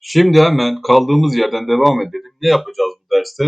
Şimdi hemen kaldığımız yerden devam edelim. Ne yapacağız bu derste?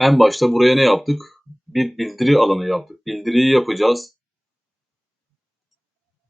En başta buraya ne yaptık? Bir bildiri alanı yaptık. Bildiriyi yapacağız.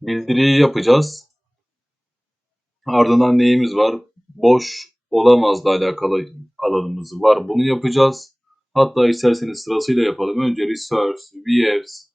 Bildiriyi yapacağız. Ardından neyimiz var? Boş olamazla alakalı alanımız var. Bunu yapacağız. Hatta isterseniz sırasıyla yapalım. Önce research, views,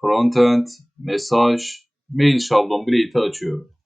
frontend, mesaj, mail şablon bileği açıyorum.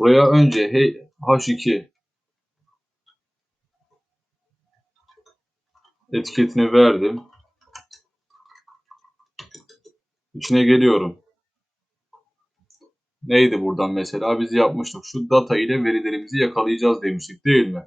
Buraya önce H2 etiketini verdim. İçine geliyorum. Neydi buradan mesela? Biz yapmıştık. Şu data ile verilerimizi yakalayacağız demiştik değil mi?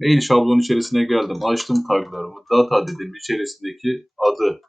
Mail şablon içerisine geldim. Açtım taglarımı. Data dedim içerisindeki adı.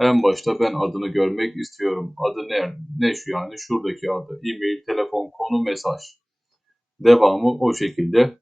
En başta ben adını görmek istiyorum. Adı ne? Ne şu yani? Şuradaki adı. E-mail, telefon, konu, mesaj. Devamı o şekilde.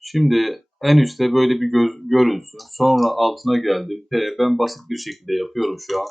Şimdi en üstte böyle bir göz, görünsün. Sonra altına geldim. P. Ben basit bir şekilde yapıyorum şu an.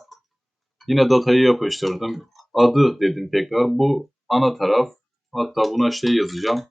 Yine datayı yapıştırdım. Adı dedim tekrar. Bu ana taraf. Hatta buna şey yazacağım.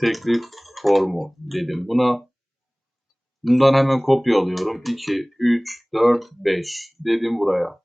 Teklif formu dedim buna. Bundan hemen kopya alıyorum. 2, 3, 4, 5 dedim buraya.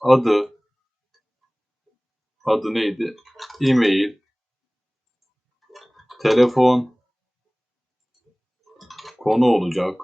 Adı adı neydi? E-mail telefon konu olacak.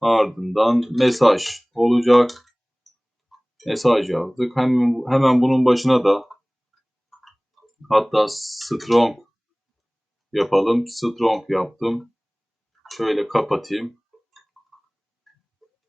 Ardından mesaj olacak. Mesaj yazdık. Hemen, hemen bunun başına da hatta strong yapalım. Strong yaptım. Şöyle kapatayım.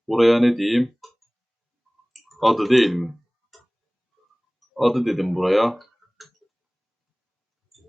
Buraya ne diyeyim? Adı değil mi? Adı dedim buraya.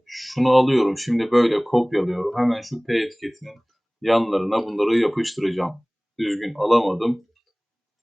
Şunu alıyorum. Şimdi böyle kopyalıyorum. Hemen şu P etiketinin yanlarına bunları yapıştıracağım. Düzgün alamadım.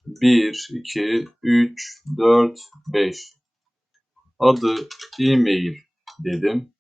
1, 2, 3, 4, 5. Adı e-mail dedim.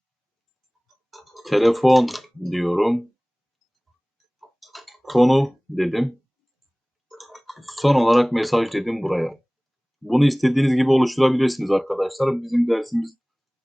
Telefon diyorum. Konu dedim. Son olarak mesaj dedim buraya. Bunu istediğiniz gibi oluşturabilirsiniz arkadaşlar. Bizim dersimiz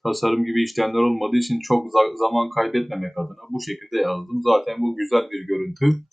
tasarım gibi işlemler olmadığı için çok zaman kaybetmemek adına bu şekilde yazdım. Zaten bu güzel bir görüntü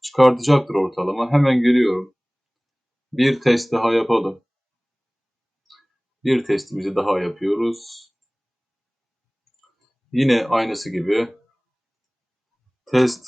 çıkartacaktır ortalama. Hemen geliyorum. Bir test daha yapalım. Bir testimizi daha yapıyoruz. Yine aynısı gibi test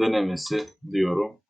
denemesi diyorum.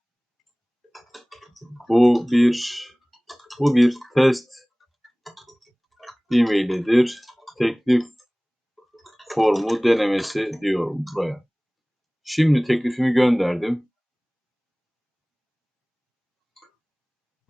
Bu bir bu bir test e-mailidir. Teklif formu denemesi diyorum buraya. Şimdi teklifimi gönderdim.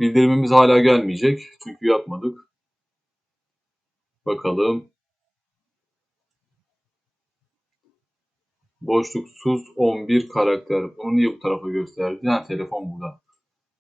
Bildirimimiz hala gelmeyecek. Çünkü yapmadık. Bakalım. Boşluksuz 11 karakter. Bunu niye bu tarafa gösterdi? Ha telefon burada.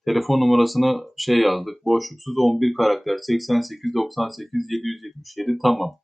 Telefon numarasını şey yazdık. Boşluksuz 11 karakter 88 98 777 tamam.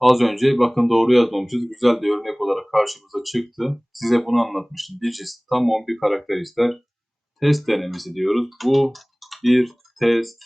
Az önce bakın doğru yazmamışız. Güzel bir örnek olarak karşımıza çıktı. Size bunu anlatmıştım. Digis tam 11 karakter ister. Test denemesi diyoruz. Bu bir test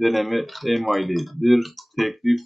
deneme emailidir. Teklif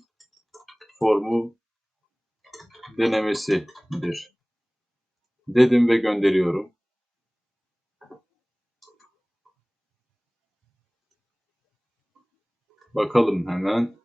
formu denemesidir. Dedim ve gönderiyorum. Bakalım hemen.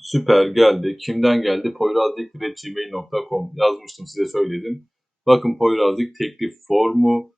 Süper geldi. Kimden geldi? Poyrazdik.gmail.com yazmıştım size söyledim. Bakın Poyrazdik teklif formu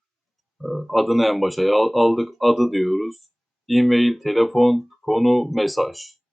e, adını en başa aldık. Adı diyoruz. E-mail, telefon, konu, mesaj.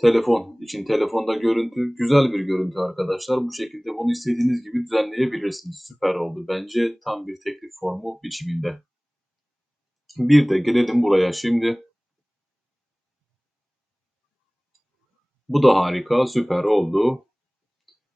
Telefon için telefonda görüntü güzel bir görüntü arkadaşlar. Bu şekilde bunu istediğiniz gibi düzenleyebilirsiniz. Süper oldu. Bence tam bir teklif formu biçiminde. Bir de gelelim buraya şimdi. Bu da harika, süper oldu.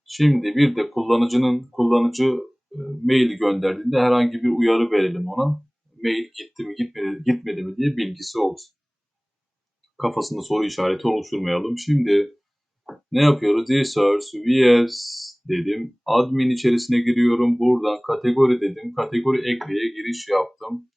Şimdi bir de kullanıcının kullanıcı e, mail gönderdiğinde herhangi bir uyarı verelim ona. Mail gitti mi gitmedi, gitmedi mi diye bilgisi olsun. Kafasında soru işareti oluşturmayalım. Şimdi ne yapıyoruz? Research, VS dedim. Admin içerisine giriyorum. Buradan kategori dedim. Kategori ekleye giriş yaptım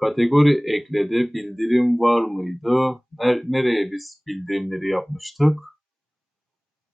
Kategori ekledi. Bildirim var mıydı? Nereye biz bildirimleri yapmıştık?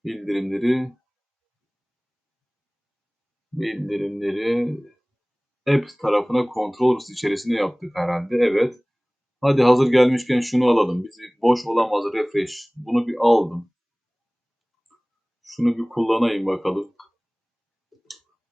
Bildirimleri bildirimleri apps tarafına controllers içerisine yaptık herhalde. Evet. Hadi hazır gelmişken şunu alalım. Bizi boş olamaz refresh. Bunu bir aldım. Şunu bir kullanayım bakalım.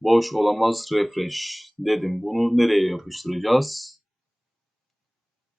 Boş olamaz refresh dedim. Bunu nereye yapıştıracağız?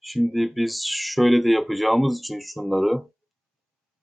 Şimdi biz şöyle de yapacağımız için şunları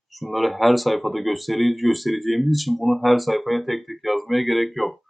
şunları her sayfada gösteri göstereceğimiz için bunu her sayfaya tek tek yazmaya gerek yok.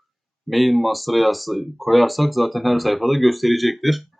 Main master'a koyarsak zaten her sayfada gösterecektir.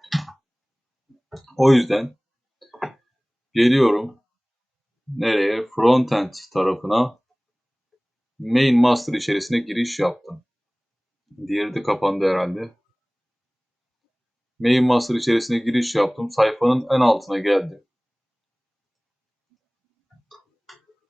O yüzden geliyorum nereye? Frontend tarafına main master içerisine giriş yaptım. Diğeri de kapandı herhalde. Main master içerisine giriş yaptım. Sayfanın en altına geldim.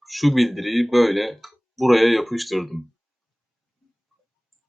Şu bildiriyi böyle buraya yapıştırdım.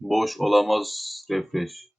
Boş olamaz refresh.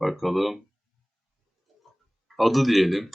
Bakalım. Adı diyelim.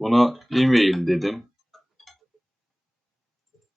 Buna e-mail dedim.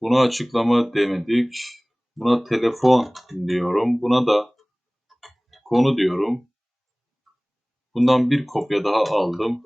Buna açıklama demedik. Buna telefon diyorum. Buna da konu diyorum. Bundan bir kopya daha aldım.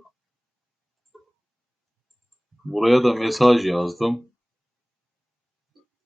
Buraya da mesaj yazdım.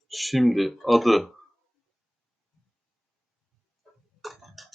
Şimdi adı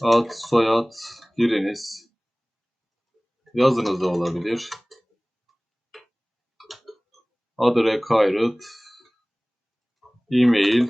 ad, soyad giriniz. Yazınız da olabilir. Adı required. E-mail.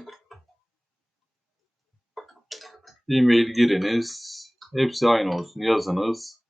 E-mail giriniz. Hepsi aynı olsun. Yazınız.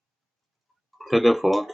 Telefon.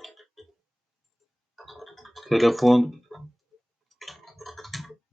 Telefon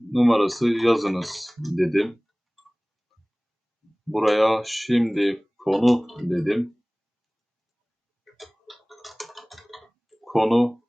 numarası yazınız dedim. Buraya şimdi konu dedim. Konu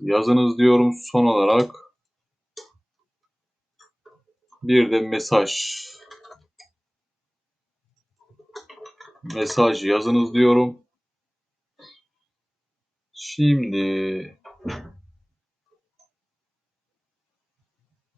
yazınız diyorum. Son olarak bir de mesaj mesaj yazınız diyorum. Şimdi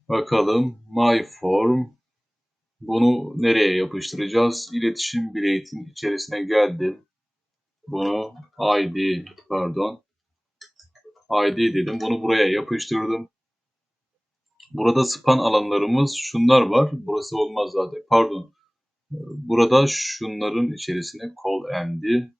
bakalım my form bunu nereye yapıştıracağız? İletişim biletin içerisine geldim. Bunu ID pardon ID dedim. Bunu buraya yapıştırdım. Burada span alanlarımız şunlar var. Burası olmaz zaten. Pardon. Burada şunların içerisine call end'i.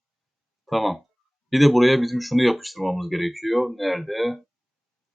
Tamam. Bir de buraya bizim şunu yapıştırmamız gerekiyor. Nerede?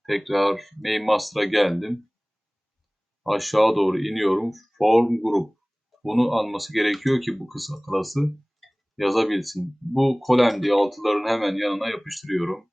Tekrar main master'a geldim. Aşağı doğru iniyorum. Form group. Bunu alması gerekiyor ki bu kısa klası yazabilsin. Bu column diye altıların hemen yanına yapıştırıyorum.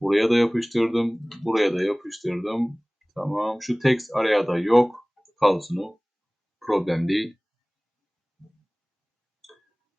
Buraya da yapıştırdım. Buraya da yapıştırdım. Tamam. Şu text araya da yok. Kalsın o. Problem değil.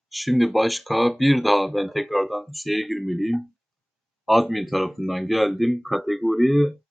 Şimdi başka bir daha ben tekrardan şeye girmeliyim. Admin tarafından geldim. Kategoriye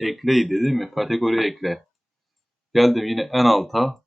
ekleydi değil mi? Kategori ekle. Geldim yine en alta.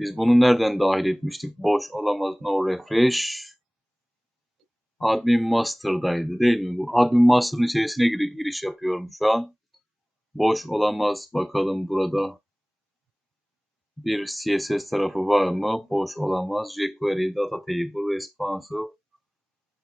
Biz bunu nereden dahil etmiştik? Boş olamaz no refresh. Admin master'daydı değil mi bu? Admin master'ın içerisine gir giriş yapıyorum şu an. Boş olamaz. Bakalım burada bir CSS tarafı var mı? Boş olamaz. jQuery, data table, responsive,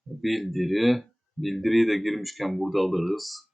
bildiri. Bildiriyi de girmişken burada alırız.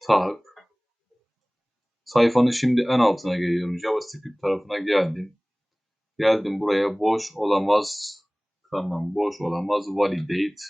Tag. Sayfanın şimdi en altına geliyorum. JavaScript tarafına geldim. Geldim buraya boş olamaz. Tamam boş olamaz. Validate.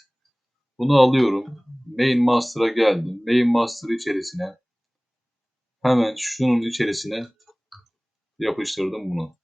Bunu alıyorum. Main master'a geldim. Main master içerisine hemen şunun içerisine yapıştırdım bunu.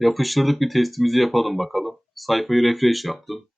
Yapıştırdık bir testimizi yapalım bakalım. Sayfayı refresh yaptım.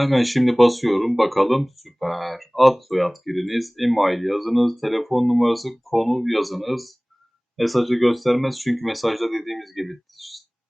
Hemen şimdi basıyorum. Bakalım. Süper. Ad soyad giriniz. E-mail yazınız. Telefon numarası, konu yazınız. Mesajı göstermez çünkü mesajda dediğimiz gibi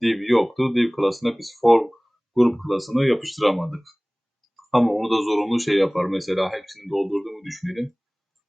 div yoktu. Div klasına biz form grup klasını yapıştıramadık. Ama onu da zorunlu şey yapar. Mesela hepsini doldurduğumu düşünelim.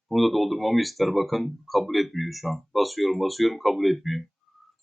Bunu da doldurmamı ister. Bakın kabul etmiyor şu an. Basıyorum basıyorum kabul etmiyor.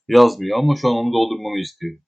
Yazmıyor ama şu an onu doldurmamı istiyor.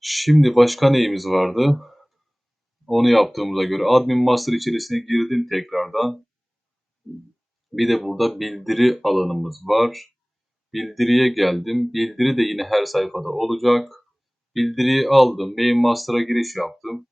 Şimdi başka neyimiz vardı? Onu yaptığımıza göre admin master içerisine girdim tekrardan. Bir de burada bildiri alanımız var. Bildiriye geldim. Bildiri de yine her sayfada olacak. Bildiriyi aldım. Main master'a giriş yaptım.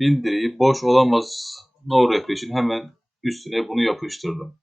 Bildiriyi boş olamaz no refresh'in hemen üstüne bunu yapıştırdım.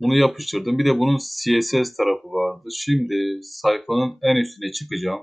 Bunu yapıştırdım. Bir de bunun CSS tarafı vardı. Şimdi sayfanın en üstüne çıkacağım.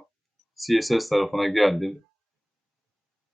CSS tarafına geldim.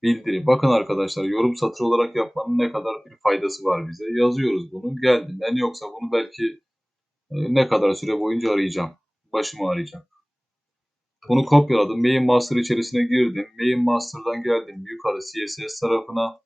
Bildiri. Bakın arkadaşlar yorum satır olarak yapmanın ne kadar bir faydası var bize. Yazıyoruz bunu. Geldim. Ben yoksa bunu belki e, ne kadar süre boyunca arayacağım. Başımı arayacağım. Bunu kopyaladım. Main master içerisine girdim. Main master'dan geldim yukarı CSS tarafına.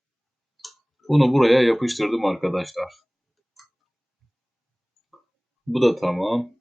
Bunu buraya yapıştırdım arkadaşlar. Bu da tamam.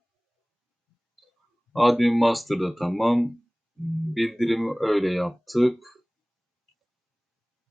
Admin master da tamam. Bildirimi öyle yaptık.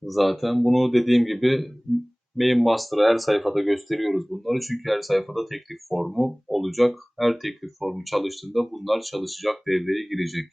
Zaten bunu dediğim gibi main master'a her sayfada gösteriyoruz bunları. Çünkü her sayfada teklif formu olacak. Her teklif formu çalıştığında bunlar çalışacak, devreye girecek.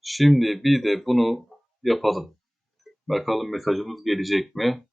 Şimdi bir de bunu yapalım. Bakalım mesajımız gelecek mi?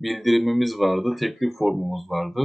Bildirimimiz vardı, teklif formumuz vardı.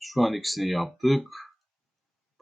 Şu an ikisini yaptık.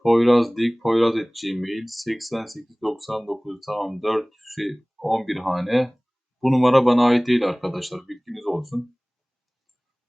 Poyraz Dik, Poyraz et Gmail, 8899 tamam 4 şey 11 hane. Bu numara bana ait değil arkadaşlar. Bilginiz olsun.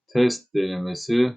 Test denemesi.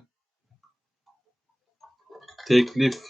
Teklif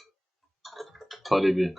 talebi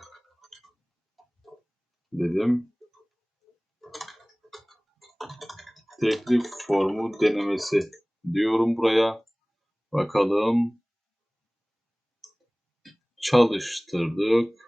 dedim. Teklif formu denemesi diyorum buraya. Bakalım. Çalıştırdık.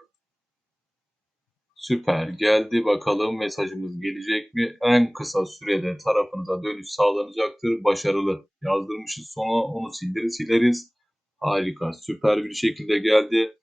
Süper. Geldi bakalım mesajımız gelecek mi? En kısa sürede tarafınıza dönüş sağlanacaktır. Başarılı. Yazdırmışız sonra onu sileriz. sileriz. Harika. Süper bir şekilde geldi.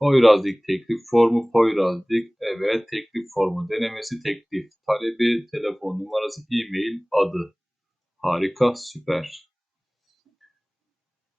Poyrazlık teklif formu Poyrazlık. Evet teklif formu denemesi teklif talebi telefon numarası e-mail adı. Harika süper.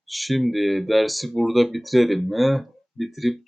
Şimdi dersi burada bitirelim mi? Bitirip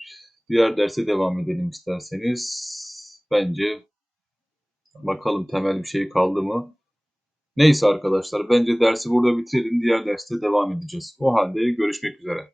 diğer derse devam edelim isterseniz. Bence bakalım temel bir şey kaldı mı? Neyse arkadaşlar bence dersi burada bitirelim. Diğer derste devam edeceğiz. O halde görüşmek üzere.